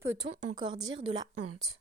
Peut-on encore dire de la honte?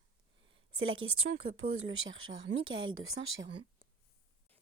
C'est la question que pose le chercheur Michael de Saint-Chéron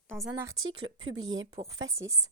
dans un article publié pour FACIS,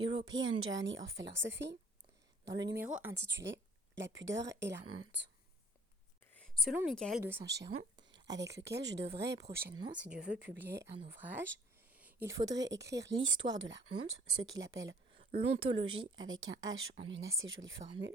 European Journey of Philosophy, dans le numéro intitulé La pudeur et la honte. Selon Michael de Saint-Chéron, avec lequel je devrais prochainement, si Dieu veut, publier un ouvrage, il faudrait écrire l'histoire de la honte, ce qu'il appelle l'ontologie avec un H en une assez jolie formule,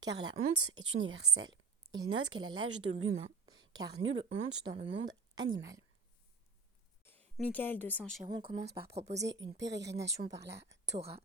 car la honte est universelle. Il note qu'elle a l'âge de l'humain, car nulle honte dans le monde animal. Michael de Saint-Chéron commence par proposer une pérégrination par la Torah,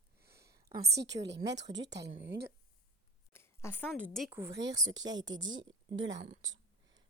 ainsi que les maîtres du Talmud, afin de découvrir ce qui a été dit de la honte.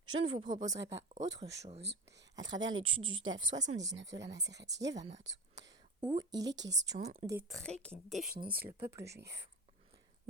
Je ne vous proposerai pas autre chose à travers l'étude du DAF 79 de la Maseret Yevamot, où il est question des traits qui définissent le peuple juif.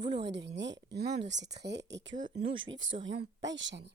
Vous l'aurez deviné, l'un de ces traits est que nous juifs serions païchanim.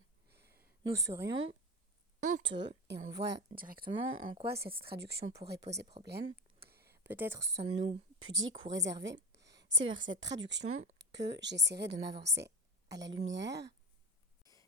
Nous serions honteux, et on voit directement en quoi cette traduction pourrait poser problème. Peut-être sommes-nous pudiques ou réservés. C'est vers cette traduction que j'essaierai de m'avancer, à la lumière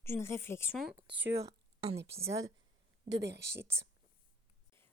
d'une réflexion sur un épisode de Bereshit.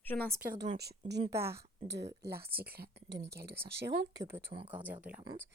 Je m'inspire donc d'une part de l'article de Michael de Saint-Chéron, que peut-on encore dire de la honte,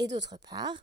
et d'autre part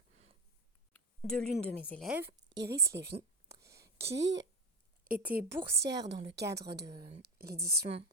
de l'une de mes élèves, Iris Lévy, qui était boursière dans le cadre de l'édition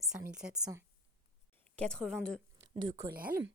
5782 euh, de Colel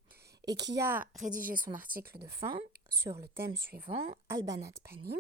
et qui a rédigé son article de fin sur le thème suivant, Albanat Panim,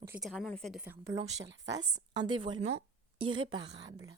donc littéralement le fait de faire blanchir la face, un dévoilement irréparable.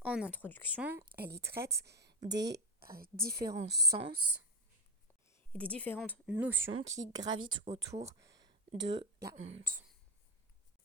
En introduction, elle y traite des euh, différents sens des différentes notions qui gravitent autour de la honte.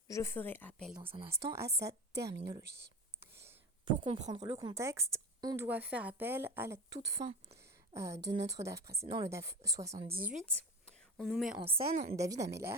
Je ferai appel dans un instant à sa terminologie. Pour comprendre le contexte, on doit faire appel à la toute fin euh, de notre DAF précédent, le DAF 78. On nous met en scène David Ameller,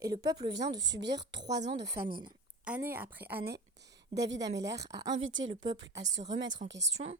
et le peuple vient de subir trois ans de famine. Année après année, David Ameller a invité le peuple à se remettre en question,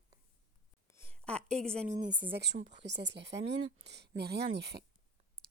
à examiner ses actions pour que cesse la famine, mais rien n'est fait.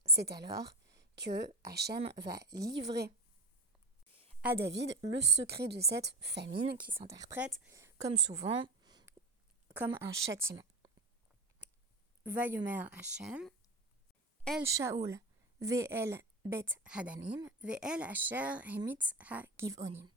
C'est alors que Hachem va livrer à David le secret de cette famine qui s'interprète, comme souvent, comme un châtiment. Vayomer Hachem, El Shaul, VL Bet Hadamim, VL Asher Hemitz Ha Givonim.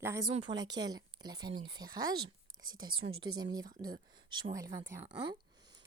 La raison pour laquelle la famine fait rage, citation du deuxième livre de Shmuel 21.1,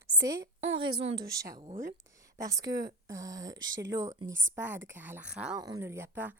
c'est en raison de Shaoul, parce que euh, chez Lo Nispad Kahalacha, on ne lui a pas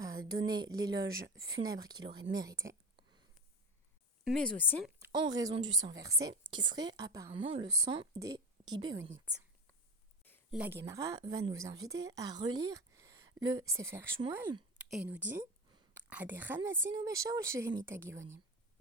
euh, donné l'éloge funèbre qu'il aurait mérité, mais aussi en raison du sang versé, qui serait apparemment le sang des Gibéonites. La Gemara va nous inviter à relire le Sefer Shmuel et nous dit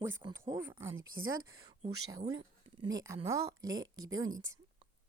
où est-ce qu'on trouve un épisode où Shaoul met à mort les Gibéonites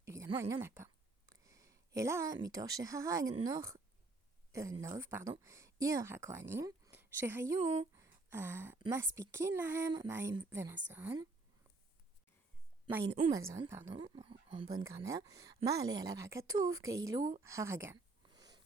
Évidemment, il n'y en a pas. Et là, Mitor Sheharag Nor, euh, Nov, pardon, Ir HaKohanim, Shehayu euh, Maspikin Lahem Maim Vemazon, Main Umazon, pardon, en bonne grammaire, Maale Alav HaKatuv Keilu Haragam.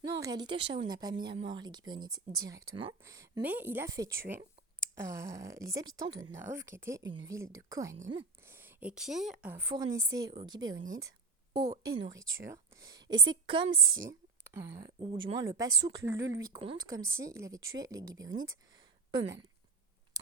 Non, en réalité, Shaoul n'a pas mis à mort les Gibéonites directement, mais il a fait tuer euh, les habitants de Nov, qui était une ville de Kohanim, et qui euh, fournissait aux Gibéonites eau et nourriture. Et c'est comme si, euh, ou du moins le Passouk le lui compte, comme si il avait tué les Gibéonites eux-mêmes.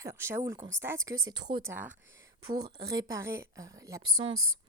Alors Shaoul constate que c'est trop tard pour réparer l'absence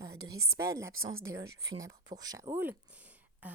de respect, l'absence d'éloge funèbre pour Shaoul, euh,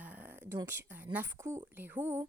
donc, euh, Nafku Lehu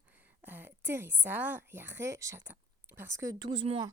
euh, Terissa Yare Shata. Parce que 12 mois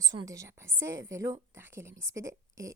sont déjà passés, vélo d'Arkelemispédé, et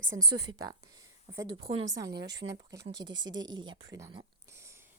ça ne se fait pas, en fait, de prononcer un éloge funèbre pour quelqu'un qui est décédé il y a plus d'un an.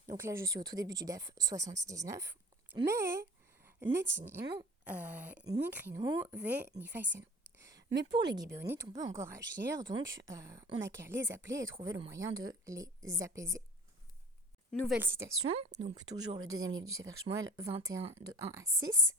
Donc là, je suis au tout début du DEF 79. Mais, Netinim, Nikrinu, Ve Nifaisenu. Mais pour les Gibéonites, on peut encore agir, donc on n'a qu'à les appeler et trouver le moyen de les apaiser. Nouvelle citation, donc toujours le deuxième livre du Sefer Shmuel, 21 de 1 à 6.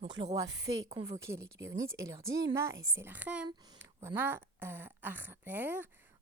Donc le roi fait convoquer les Gibéonites et leur dit Ma et Selachem, Wama euh, Achaper,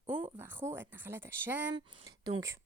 Ba'o vacho et nachalat Hashem. Donc,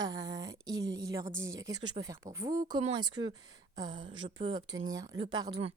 euh, il, il, leur dit qu'est-ce que je peux faire pour vous, comment est-ce que euh, je peux obtenir le pardon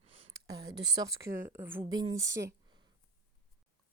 de sorte que vous bénissiez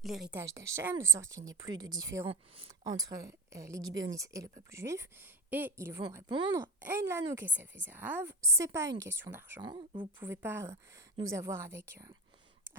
l'héritage d'Hachem, de sorte qu'il n'y ait plus de différent entre les Gibéonites et le peuple juif? Et ils vont répondre En kesef c'est pas une question d'argent, vous pouvez pas nous avoir avec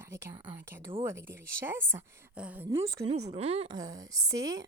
avec un, cadeau, avec des richesses. nous, ce que nous voulons, c'est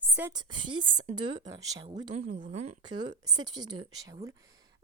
sept fils de euh, Shaoul. Donc nous voulons que sept fils de Shaoul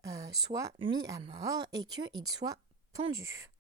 euh, soient mis à mort et qu'ils soient pendus.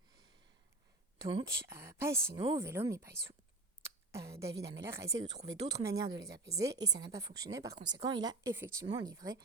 Donc, euh, Paesino, Velo, mi euh, David Ameller a essayé de trouver d'autres manières de les apaiser et ça n'a pas fonctionné. Par conséquent, il a effectivement livré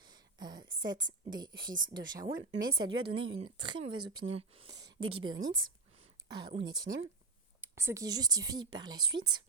sept des fils de Shaoul, mais ça lui a donné une très mauvaise opinion des Gibéonites, ou Netinim, ce qui justifie par la suite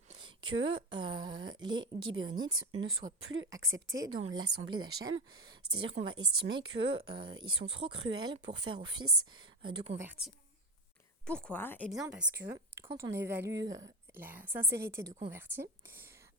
que euh, les Gibéonites ne soient plus acceptés dans l'assemblée d'Hachem, c'est-à-dire qu'on va estimer qu'ils euh, sont trop cruels pour faire office euh, de convertis. Pourquoi? Eh bien parce que quand on évalue la sincérité de convertis,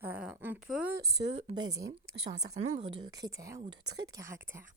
on peut se baser sur un certain nombre de critères ou de traits de caractère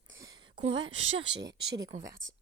qu'on va chercher chez les convertis.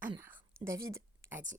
Amar, David a dit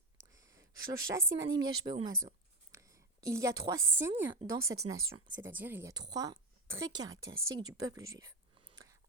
il y a trois signes dans cette nation, c'est-à-dire il y a trois traits caractéristiques du peuple juif.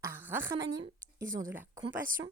À Rachamanim, ils ont de la compassion.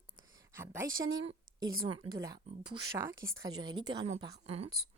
À Baishanim, ils ont de la boucha, qui se traduirait littéralement par honte.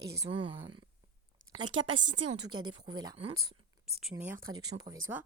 Ils ont euh, la capacité en tout cas d'éprouver la honte. C'est une meilleure traduction provisoire.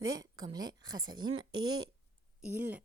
Mais comme les Chassadim, et ils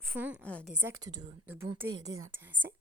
font euh, des actes de, bonté désintéressée.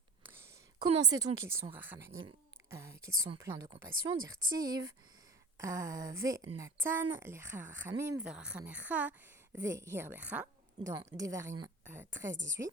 Comment sait-on qu'ils sont Rachamanim euh, qu'ils sont pleins de compassion, dire Tiv, euh, Ve Natan, Lecha Rachamim, Verachamecha, Ve Hirbecha, dans Devarim 13-18, euh,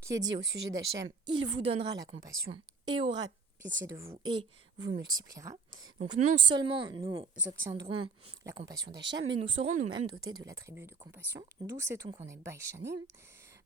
qui est dit au sujet d'Hachem, il vous donnera la compassion et aura pitié de vous et vous multipliera. Donc non seulement nous obtiendrons la compassion d'Hachem, mais nous serons nous-mêmes dotés de l'attribut de compassion. D'où sait-on qu'on est Baishanim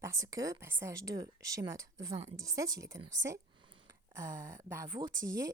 Parce que, passage de Shemot 20-17, il est annoncé bah, vous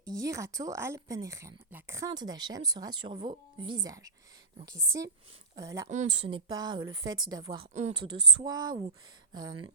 yirato al penechem. La crainte d'Hachem sera sur vos visages. Donc ici, euh, la honte, ce n'est pas euh, le fait d'avoir honte de soi ou euh,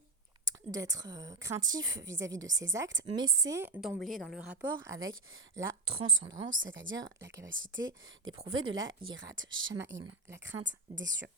d'être euh, craintif vis-à-vis de ses actes, mais c'est d'emblée dans le rapport avec la transcendance, c'est-à-dire la capacité d'éprouver de la yirat, shamaim, la crainte des cieux.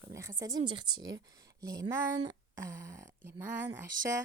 Comme les chassadim dirent-ils, les man, euh, les man, asher,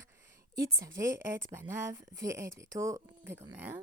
itzave et banav, ve et beto, vegomer,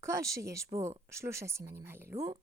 kol sheyeshbo, shlosha simanim halelu,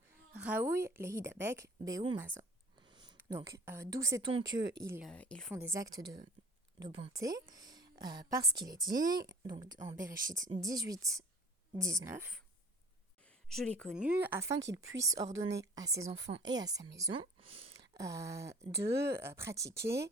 raoui lehidabek, beu mazo. Donc, euh, d'où sait-on qu'ils ils font des actes de, de bonté euh, Parce qu'il est dit, donc en Bereshit 18, 19, Je l'ai connu afin qu'il puisse ordonner à ses enfants et à sa maison euh, de euh, pratiquer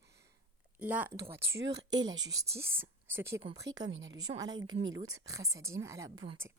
la droiture et la justice, ce qui est compris comme une allusion à la gmilut, chassadim, à la bonté.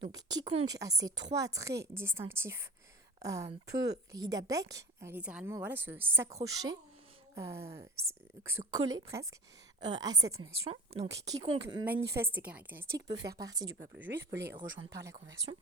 Donc quiconque a ces trois traits distinctifs peut l'idabek, littéralement voilà, se s'accrocher, euh, se coller presque à cette nation. Donc quiconque manifeste ces caractéristiques peut faire partie du peuple juif, peut les rejoindre par la conversion.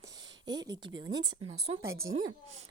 Et les Gibéonites n'en sont pas dignes,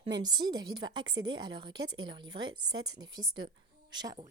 même si David va accéder à leur requête et leur livrer sept des fils de Shaoul.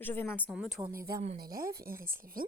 Je vais maintenant me tourner vers mon élève, Iris Lévy,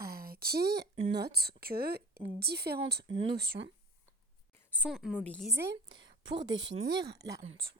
euh, qui note que différentes notions sont mobilisées pour définir la honte.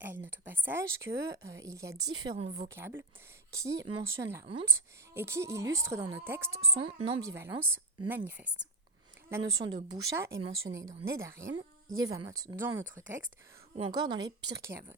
Elle note au passage qu'il euh, y a différents vocables qui mentionnent la honte et qui illustrent dans nos textes son ambivalence manifeste. La notion de boucha est mentionnée dans Nedarim, Yevamot dans notre texte, ou encore dans les Pirkei Avot.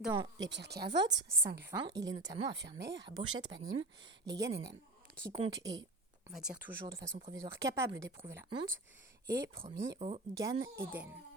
Dans les Pirkei Avot 5.20, il est notamment affirmé à Bochet Panim, les Ganenem. Quiconque est, on va dire toujours de façon provisoire, capable d'éprouver la honte, est promis au Gan Eden.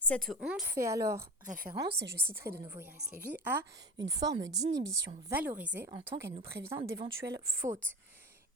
Cette honte fait alors référence, et je citerai de nouveau Iris Lévy, à une forme d'inhibition valorisée en tant qu'elle nous prévient d'éventuelles fautes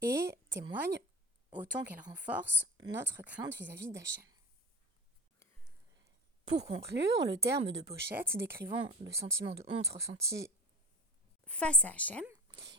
et témoigne autant qu'elle renforce notre crainte vis-à-vis d'Hachem. Pour conclure, le terme de pochette décrivant le sentiment de honte ressenti face à Hachem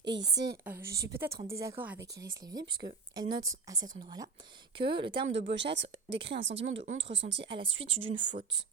Et ici, euh, je suis peut-être en désaccord avec Iris Lévy, puisque elle note à cet endroit-là que le terme de bochette décrit un sentiment de honte ressenti à la suite d'une faute.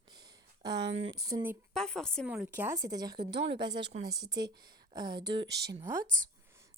Euh, ce n'est pas forcément le cas, c'est-à-dire que dans le passage qu'on a cité euh, de Shemot,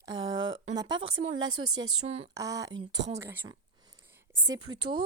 on n'a pas forcément l'association à une transgression. C'est plutôt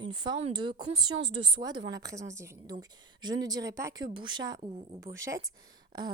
une forme de conscience de soi devant la présence divine. Donc je ne dirais pas que Boucha ou, ou Bochette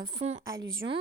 font allusion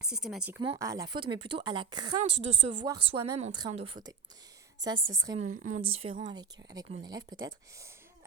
systématiquement à la faute, mais plutôt à la crainte de se voir soi-même en train de fauter. Ça, ce serait mon, différent avec, avec mon élève peut-être.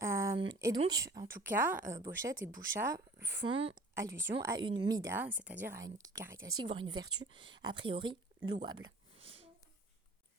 Euh, et donc, en tout cas, euh, Bochette et Boucha font allusion à une mida, c'est-à-dire à une caractéristique, voire une vertu, a priori louable.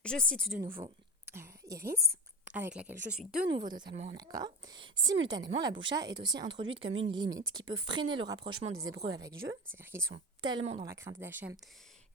Je cite de nouveau euh, Iris avec laquelle je suis de nouveau totalement en accord. Simultanément, la boucha est aussi introduite comme une limite qui peut freiner le rapprochement des Hébreux avec Dieu, c'est-à-dire qu'ils sont tellement dans la crainte d'Hachem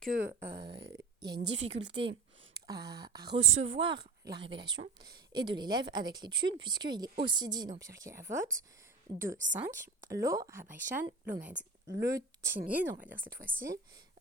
qu'il euh, y a une difficulté à, recevoir la révélation, et de l'élève avec l'étude, puisqu'il est aussi dit dans Pirkei Avot, de 5, Lo Habaishan Lomed. Le timide, on va dire cette fois-ci,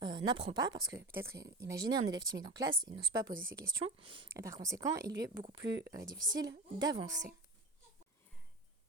euh, n'apprend pas, parce que peut-être imaginez un élève timide en classe, il n'ose pas poser ses questions, et par conséquent, il lui est beaucoup plus euh, difficile d'avancer.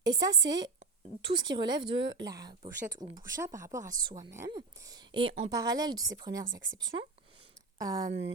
Et ça, c'est tout ce qui relève de la pochette ou boucha par rapport à soi-même. Et en parallèle de ces premières exceptions, euh,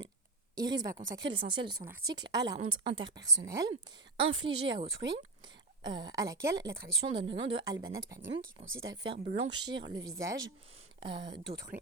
Iris va consacrer l'essentiel de son article à la honte interpersonnelle infligée à autrui, à laquelle la tradition donne le nom de albanat panim, qui consiste à faire blanchir le visage d'autrui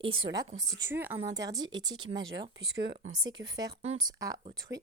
et cela constitue un interdit éthique majeur, puisque on sait que faire honte à autrui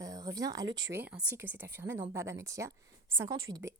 euh, revient à le tuer, ainsi que c'est affirmé dans Baba Metia 58b.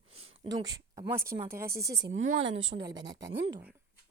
Donc, moi, ce qui m'intéresse ici, c'est moins la notion de albanat panim, dont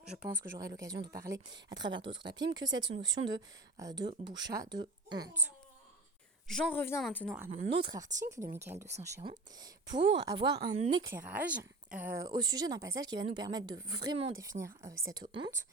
je pense que j'aurai l'occasion de parler à travers d'autres tapim, que cette notion de, euh, de boucha, de honte. J'en reviens maintenant à mon autre article de Michael de Saint-Chéron pour avoir un éclairage euh, au sujet d'un passage qui va nous permettre de vraiment définir cette honte,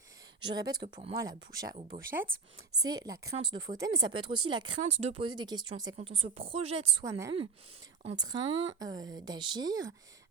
je répète que pour moi, la boucha ou bochette, c'est la crainte de fauter, mais ça peut être aussi la crainte de poser des questions. C'est quand on se projette soi-même en train euh, d'agir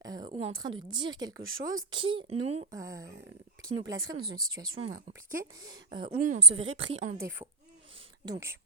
euh, ou en train de dire quelque chose qui nous, euh, qui nous placerait dans une situation compliquée où on se verrait pris en défaut. Donc,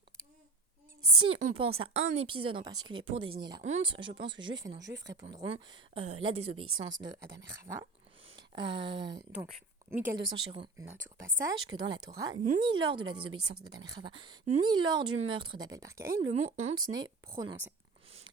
si on pense à un épisode en particulier pour désigner la honte, je pense que juifs et non-juifs répondront la désobéissance de Adam et Chava. donc, Michael de Saint-Chéron note au passage que dans la Torah, ni lors de la désobéissance d'Adam et Chava, ni lors du meurtre d'Abel par le mot honte n'est prononcé.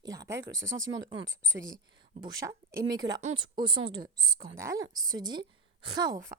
Il rappelle que ce sentiment de honte se dit boucha, mais que la honte au sens de scandale se dit chaofa.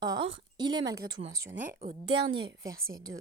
Or, il est malgré tout mentionné au dernier verset du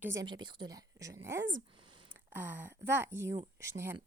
deuxième chapitre de la Genèse, euh, Va shnehem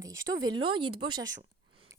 veishto velo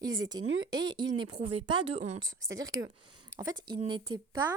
ils étaient nus et ils n'éprouvaient pas de honte. C'est-à-dire que, en fait, ils n'étaient pas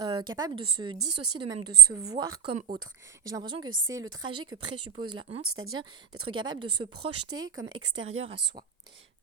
euh, capables de se dissocier de même, de se voir comme autres. J'ai l'impression que c'est le trajet que présuppose la honte, c'est-à-dire d'être capable de se projeter comme extérieur à soi.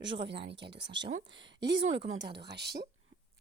Je reviens à Michael de Saint-Chéron. Lisons le commentaire de Rachi.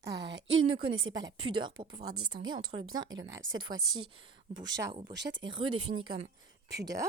Euh, il ne connaissait pas la pudeur pour pouvoir distinguer entre le bien et le mal. Cette fois-ci, Boucha ou Bochette est redéfini comme pudeur.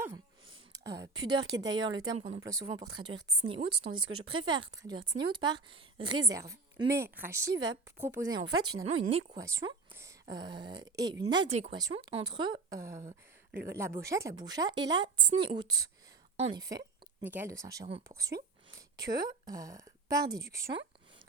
Euh, pudeur qui est d'ailleurs le terme qu'on emploie souvent pour traduire tsniout, tandis que je préfère traduire tsniout par réserve. Mais Rashi va proposer en fait finalement une équation euh, et une adéquation entre euh, la bochette, la boucha et la tsniout. En effet, Michael de Saint-Chéron poursuit que par déduction,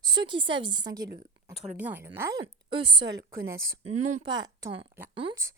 ceux qui savent distinguer entre le bien et le mal, eux seuls connaissent non pas tant la honte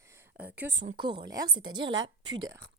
que son corollaire, c'est-à-dire la pudeur.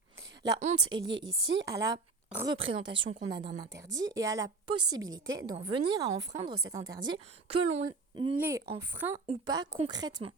La honte est liée ici à la représentation qu'on a d'un interdit et à la possibilité d'en venir à enfreindre cet interdit, que l'on l'ait enfreint ou pas concrètement.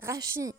Rachi,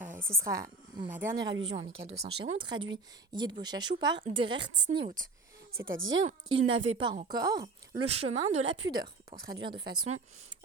euh, ce sera ma dernière allusion à Michael de Saint-Chéron, traduit Yed Bochachou par Derer Tsniout, c'est-à-dire il n'avait pas encore le chemin de la pudeur, pour traduire de façon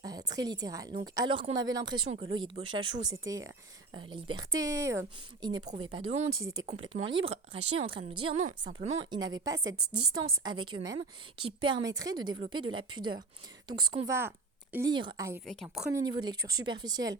euh, très littérale. Donc alors qu'on avait l'impression que l'Oyed Bochachou c'était euh, euh, la liberté, ils n'éprouvaient pas de honte, ils étaient complètement libres, Rachid est en train de nous dire non, simplement ils n'avaient pas cette distance avec eux-mêmes qui permettrait de développer de la pudeur. Donc ce qu'on va lire avec un premier niveau de lecture superficielle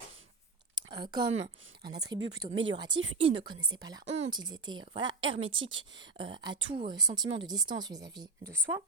euh, comme un attribut plutôt mélioratif, ils ne connaissaient pas la honte, ils étaient euh, voilà hermétiques euh, à tout sentiment de distance vis-à-vis de soi,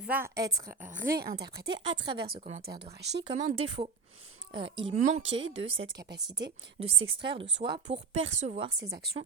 va être réinterprété à travers ce commentaire de Rachi comme un défaut. il manquait de cette capacité de s'extraire de soi pour percevoir ses actions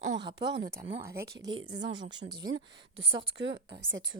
en rapport notamment avec les injonctions divines, de sorte que cette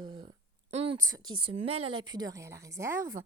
honte qui se mêle à la pudeur et à la réserve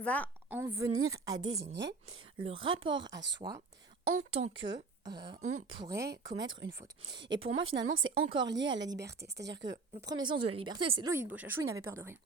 va en venir à désigner le rapport à soi en tant que euh, on pourrait commettre une faute. Et pour moi, finalement, c'est encore lié à la liberté. C'est-à-dire que le premier sens de la liberté, c'est Loïc Beauchachou, il n'avait peur de rien.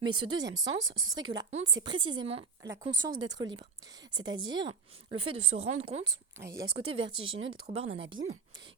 Mais ce deuxième sens, ce serait que la honte, c'est précisément la conscience d'être libre. C'est-à-dire le fait de se rendre compte, il y a ce côté vertigineux d'être au bord d'un abîme,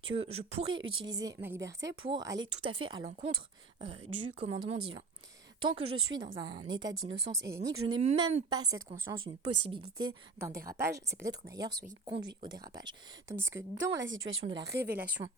que je pourrais utiliser ma liberté pour aller tout à fait à l'encontre euh, du commandement divin. Tant que je suis dans un état d'innocence hélénique, je n'ai même pas cette conscience d'une possibilité d'un dérapage. C'est peut-être d'ailleurs ce qui conduit au dérapage. Tandis que dans la situation de la révélation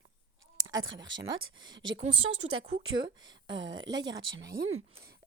à travers Shemot, j'ai conscience tout à coup que euh, la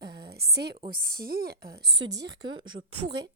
euh, c'est aussi euh, se dire que je pourrais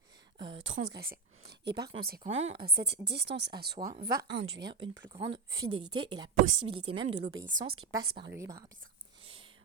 transgresser. Et par conséquent, cette distance à soi va induire une plus grande fidélité et la possibilité même de l'obéissance qui passe par le libre arbitre.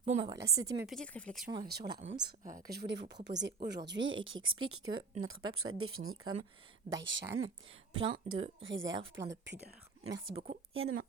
Bon bah voilà, c'était mes petites réflexions euh, sur la honte euh, que je voulais vous proposer aujourd'hui et qui expliquent que notre peuple soit défini comme Baishan, plein de réserve, plein de pudeur. Merci beaucoup et à demain.